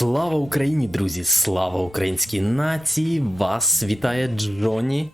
Слава Україні, друзі! Слава українській нації! Вас вітає Джоні.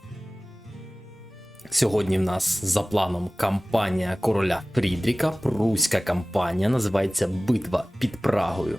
Сьогодні в нас за планом кампанія короля Фрідріка. Пруська кампанія називається Битва під Прагою.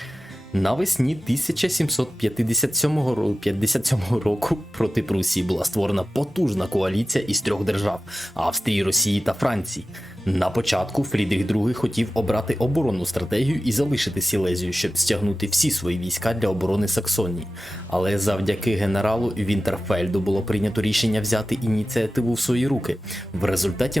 Навесні 1757 57 року проти Прусії була створена потужна коаліція із трьох держав Австрії, Росії та Франції. На початку Фрідріх II хотів обрати оборонну стратегію і залишити Сілезію, щоб стягнути всі свої війська для оборони Саксонії. Але завдяки генералу Вінтерфельду було прийнято рішення взяти ініціативу в свої руки. В результаті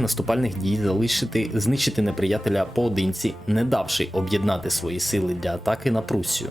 наступальних дій залишити знищити неприятеля поодинці, не давши об'єднати свої сили для атаки на Пруссію.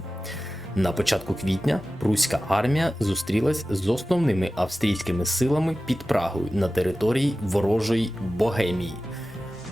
На початку квітня пруська армія зустрілась з основними австрійськими силами під Прагою на території ворожої Богемії.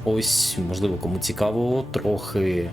Ось, можливо, кому цікаво, трохи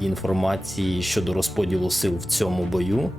інформації щодо розподілу сил в цьому бою.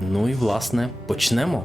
Ну і власне почнемо.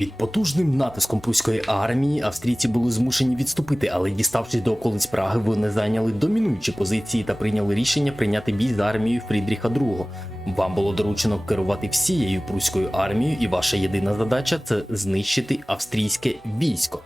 Під потужним натиском пруської армії австрійці були змушені відступити, але діставшись до околиць Праги, вони зайняли домінуючі позиції та прийняли рішення прийняти бій з армією Фрідріха II. Вам було доручено керувати всією пруською армією, і ваша єдина задача це знищити австрійське військо.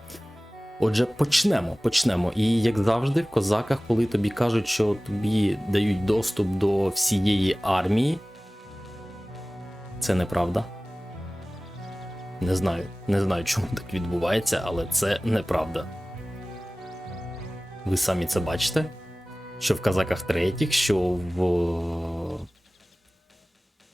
Отже, почнемо, почнемо. І як завжди, в козаках, коли тобі кажуть, що тобі дають доступ до всієї армії, це неправда. Не знаю, не знаю, чому так відбувається, але це неправда. Ви самі це бачите? Що в казаках третіх, що в.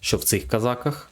Що в цих казаках,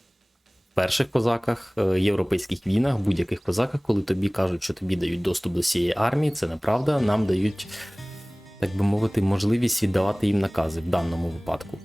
перших козаках, е, європейських війнах, будь-яких козаках, коли тобі кажуть, що тобі дають доступ до цієї армії, це неправда. Нам дають, так би мовити, можливість віддавати їм накази в даному випадку.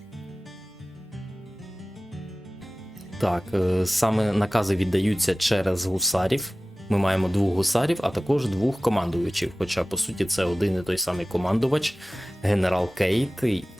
Так, е, саме накази віддаються через гусарів. Ми маємо двох гусарів, а також двох командувачів. Хоча, по суті, це один і той самий командувач, генерал Кейт.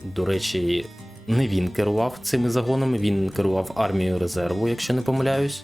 До речі, не він керував цими загонами, він керував армією резерву, якщо не помиляюсь.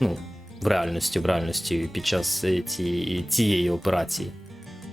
Ну, в реальності, в реальності під час е, цієї, цієї операції,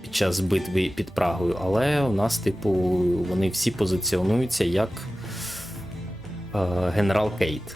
під час битви під Прагою. Але у нас, типу, вони всі позиціонуються як генерал Кейт.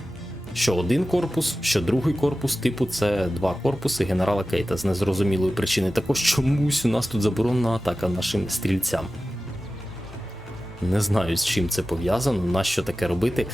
Що один корпус, що другий корпус, типу, це два корпуси генерала Кейта з незрозумілої причини. Також чомусь у нас тут заборонена атака нашим стрільцям. Не знаю, з чим це пов'язано, на що таке робити.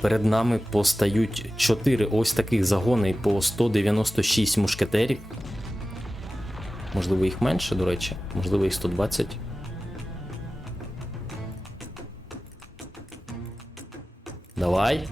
Перед нами постають 4 ось таких загони по 196 мушкетерів. Можливо, їх менше, до речі, можливо, їх 120. Давай.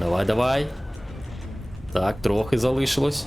Давай, давай. Так, трохи залишилось.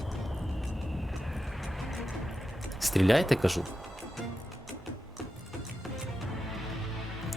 Стріляйте, кажу.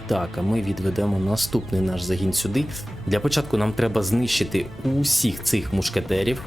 Так, а ми відведемо наступний наш загін сюди. Для початку нам треба знищити усіх цих мушкетерів.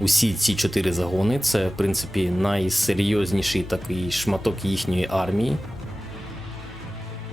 Усі ці чотири загони. Це, в принципі, найсерйозніший такий шматок їхньої армії.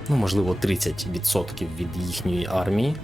Ну, можливо, 30% від їхньої армії.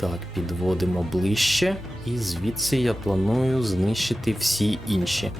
Так, підводимо ближче, і звідси я планую знищити всі інші.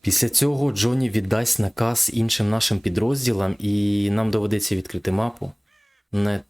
Після цього Джоні віддасть наказ іншим нашим підрозділам, і нам доведеться відкрити мапу. Не,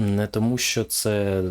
не тому, що це.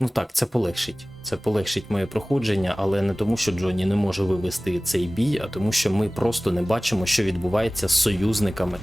Ну так, це полегшить. Це полегшить моє проходження, але не тому, що Джоні не може вивести цей бій, а тому, що ми просто не бачимо, що відбувається з союзниками,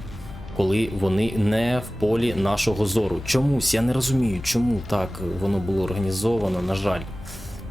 коли вони не в полі нашого зору. Чомусь я не розумію, чому так воно було організовано, на жаль.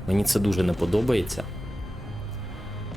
Мені це дуже не подобається.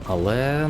Але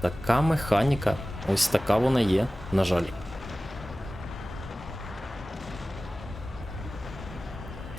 така механіка, ось така вона є, на жаль.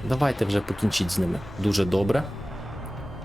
Давайте вже покінчіть з ними. Дуже добре.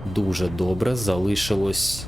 Дуже добре. Залишилось.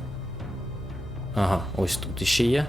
Ага, ось тут іще є.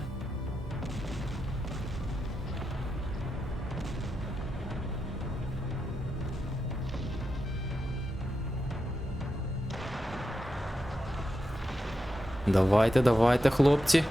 Давайте, давайте, хлопці.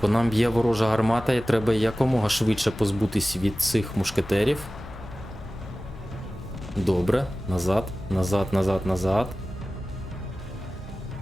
По нам б'є ворожа гармата, і треба якомога швидше позбутись від цих мушкетерів. Добре, назад, назад, назад, назад.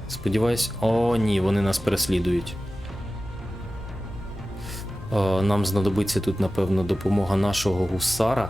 Сподіваюсь. О, ні, вони нас переслідують. Е, Нам знадобиться тут, напевно, допомога нашого гусара.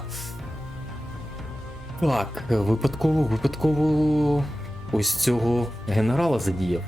Так, випадково, випадково ось цього генерала задіяв.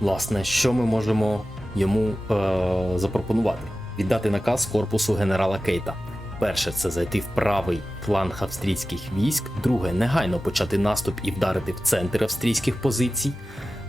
Власне, що ми можемо йому е, запропонувати? Віддати наказ корпусу генерала Кейта. Перше, це зайти в правий фланг австрійських військ. Друге, негайно почати наступ і вдарити в центр австрійських позицій.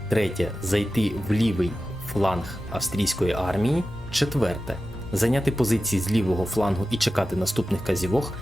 Третє зайти в лівий фланг австрійської армії. Четверте зайняти позиції з лівого флангу і чекати наступних казівок.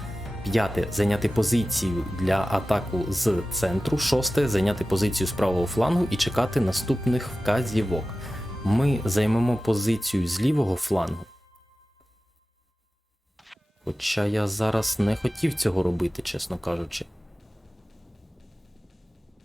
П'яте зайняти позицію для атаку з центру. Шосте зайняти позицію з правого флангу і чекати наступних вказівок. Ми займемо позицію з лівого флангу. Хоча я зараз не хотів цього робити, чесно кажучи.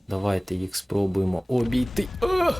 Давайте їх спробуємо обійти. А!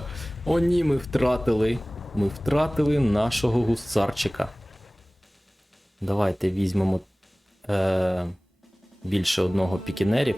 О, ні, ми втратили. Ми втратили нашого гусарчика. Давайте візьмемо е, більше одного пікінерів.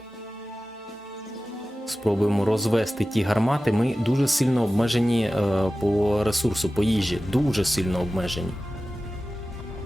Спробуємо розвести ті гармати. Ми дуже сильно обмежені е, по ресурсу, по їжі. Дуже сильно обмежені.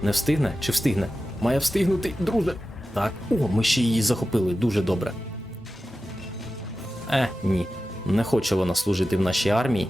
Не встигне? Чи встигне? Має встигнути, друже. Так. О, ми ще її захопили. Дуже добре. Е, ні. Не хоче вона служити в нашій армії.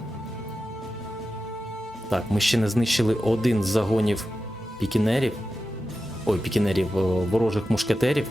Так, ми ще не знищили один з загонів пікінерів. Ой, пікінерів е, ворожих мушкетерів.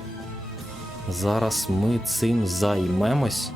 Зараз ми цим займемось.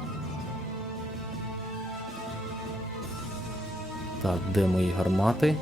Так, де мої гармати?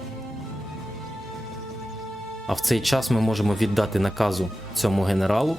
А в цей час ми можемо віддати наказу цьому генералу.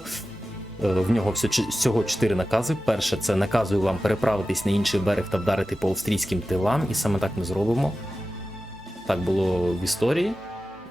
Е, В нього всього 4 накази. Перше, це наказую вам переправитись на інший берег та вдарити по австрійським тилам, і саме так ми зробимо. Так було в історії.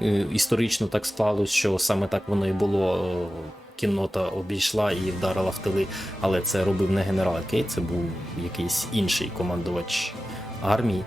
Е, Історично так склалось, що саме так воно і було. Е, Кіннота обійшла і вдарила в тили, але це робив не генерал Кей, це був якийсь інший командувач армії.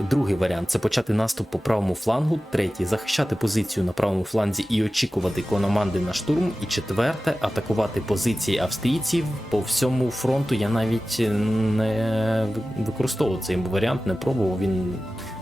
Другий варіант це почати наступ по правому флангу. Третій захищати позицію на правому фланзі і очікувати команди на штурм. І четверте атакувати позиції австрійців по всьому фронту. Я навіть не використовував цей варіант, не пробував. Він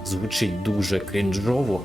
звучить дуже крінжово.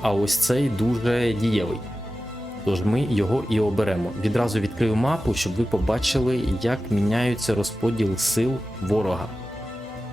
А ось цей дуже дієвий. Тож ми його і оберемо. Відразу відкрию мапу, щоб ви побачили, як міняється розподіл сил ворога.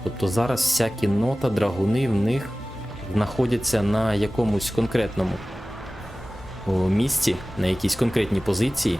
Тобто зараз вся кіннота, драгуни в них знаходяться на якомусь конкретному місці, на якійсь конкретній позиції.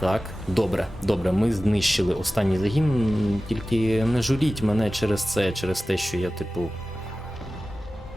Так, добре, добре, ми знищили останній загін, тільки не журіть мене через це, через те, що я, типу,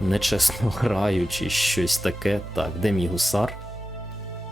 нечесно граю чи щось таке. Так, де мій гусар?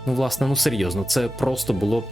Ну, власне, ну серйозно, це просто було б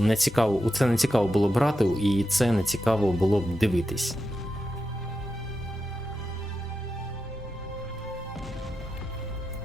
не цікаво. Це не цікаво було б грати, і це не цікаво було б дивитись.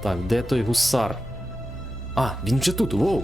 Так, де той гусар? А, він вже тут. Воу.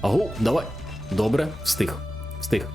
Агу, давай. Добре, встиг. Встиг.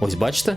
Ось бачите?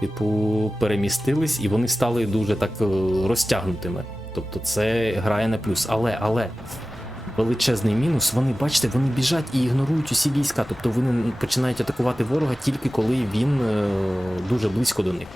Типу, перемістились, і вони стали дуже так е, розтягнутими. Тобто це грає на плюс. Але, але величезний мінус. Вони, бачите, вони біжать і ігнорують усі війська. Тобто вони починають атакувати ворога тільки коли він е, дуже близько до них.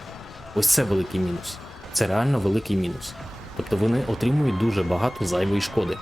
Ось це великий мінус. Це реально великий мінус. Тобто вони отримують дуже багато зайвої шкоди.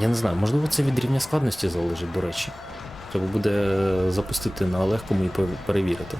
Я не знаю, можливо, це від рівня складності залежить, до речі. Треба буде запустити на легкому і перевірити.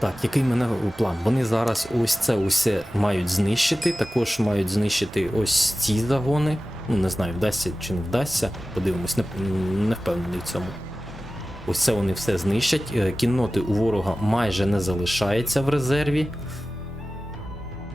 Так, який в мене план? Вони зараз ось це усе мають знищити, також мають знищити ось ці загони. Ну, не знаю, вдасться чи не вдасться. Подивимось, не, не впевнений в цьому. Ось це вони все знищать. Е, Кінноти у ворога майже не залишається в резерві.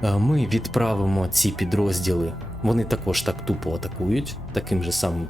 Е, Ми відправимо ці підрозділи. Вони також так тупо атакують, таким же самим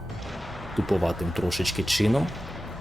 туповатим трошечки чином.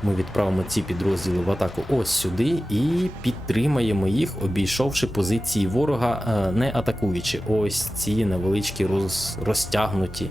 Ми відправимо ці підрозділи в атаку ось сюди і підтримаємо їх, обійшовши позиції ворога, е, не атакуючи ось ці невеличкі роз... розтягнуті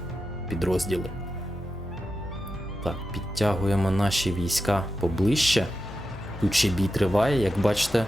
підрозділи. Так, підтягуємо наші війська поближче. Тут ще бій триває, як бачите.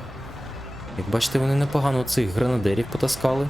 Як бачите, вони непогано цих гранадерів потаскали.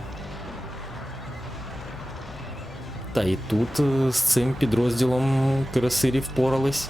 Та і тут е, з цим підрозділом кирасирів впорались.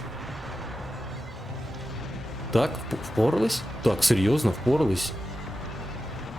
Так, впорались? Так, серйозно, впорались.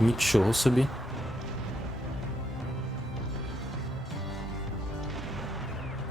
Нічого собі.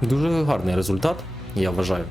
Дуже гарний результат, я вважаю.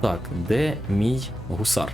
Так, де мій гусар?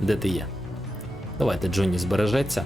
Де ти є? Давайте Джонні збережеться.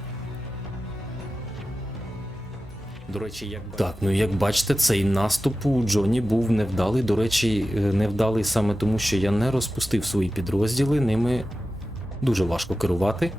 До речі, як так, ну як бачите, цей наступ у Джоні був невдалий. До речі, е, невдалий саме тому, що я не розпустив свої підрозділи. Ними дуже важко керувати.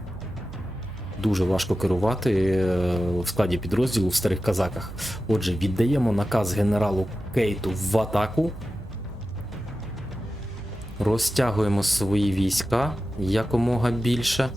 Дуже важко керувати е, в складі підрозділу в старих казаках. Отже, віддаємо наказ генералу Кейту в атаку. Розтягуємо свої війська якомога більше.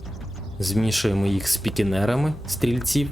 Змішуємо їх з пікінерами стрільців.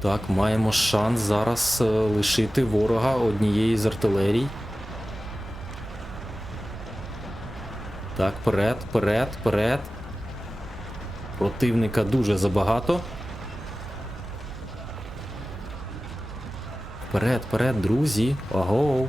Так, маємо шанс зараз е, лишити ворога однієї з артилерій. Так, вперед, вперед, вперед. Противника дуже забагато. Вперед, вперед, друзі. Агоу.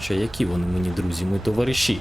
Ще які вони мені, друзі, ми товариші.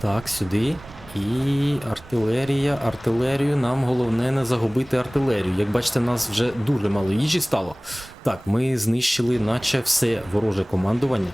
Так, сюди. І артилерія, артилерію. Нам головне не загубити артилерію. Як бачите, нас вже дуже мало їжі стало. Так, ми знищили, наче все вороже командування.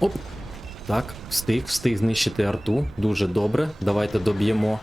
Оп! Так, встиг, встиг знищити арту. Дуже добре. Давайте доб'ємо.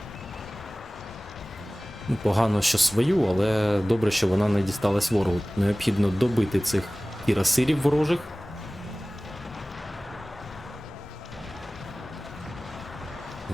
Ну, Погано, що свою, але добре, що вона не дісталась ворогу. Необхідно добити цих кірасирів ворожих.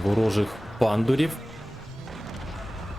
Ворожих пандурів.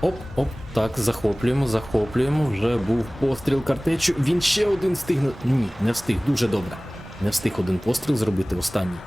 Оп, оп, так, захоплюємо, захоплюємо. Вже був постріл картечу. Він ще один встигне. Ні, не встиг, дуже добре. Не встиг один постріл зробити останній.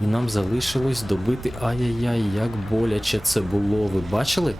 І нам залишилось добити. Ай-яй-яй, як боляче це було, ви бачили?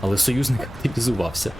Але союзник активізувався.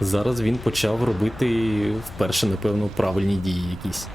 Зараз він почав робити вперше, напевно, правильні дії якісь.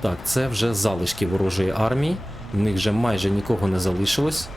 Так, це вже залишки ворожої армії. В них вже майже нікого не залишилось.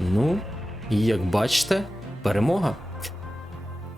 Ну, і як бачите, перемога.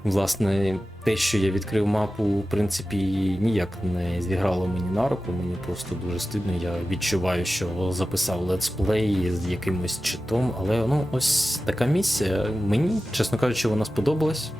Власне, те, що я відкрив мапу, в принципі, ніяк не зіграло мені на руку. Мені просто дуже стидно. Я відчуваю, що записав летсплей з якимось читом, але ну, ось така місія. Мені, чесно кажучи, вона сподобалась.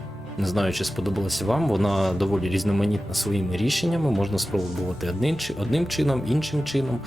Не знаю, чи сподобалася вам. Вона доволі різноманітна своїми рішеннями. Можна спробувати одним, одним чином, іншим чином.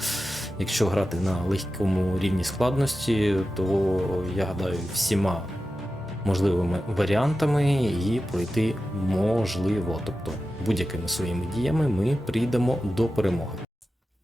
Якщо грати на легкому рівні складності, то я гадаю, всіма можливими варіантами її пройти можливо. Тобто будь-якими своїми діями ми прийдемо до перемоги.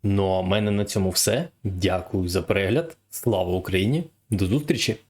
Ну а в мене на цьому все. Дякую за перегляд. Слава Україні! До зустрічі!